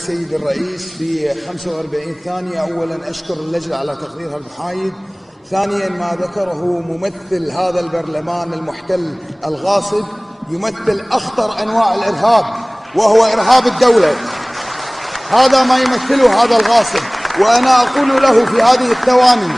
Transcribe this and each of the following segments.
السيد الرئيس في 45 ثانية. أولا أشكر اللجنة على تقديرها المحايد. ثانيا ما ذكره ممثل هذا البرلمان المحتل الغاصب يمثل أخطر أنواع الإرهاب وهو إرهاب الدولة. هذا ما يمثله هذا الغاصب وأنا أقول له في هذه الثواني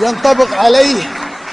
ينطبق عليه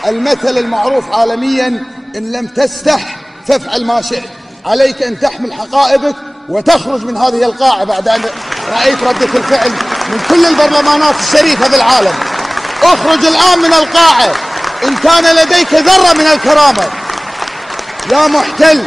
المثل المعروف عالميا إن لم تستح فافعل ما شئت. عليك أن تحمل حقائبك وتخرج من هذه القاعة بعد أن رأيت ردة الفعل من كل البرلمانات الشريفة بالعالم أخرج الآن من القاعة. إن كان لديك ذرة من الكرامة. يا محتل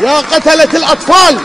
يا قتلة الأطفال.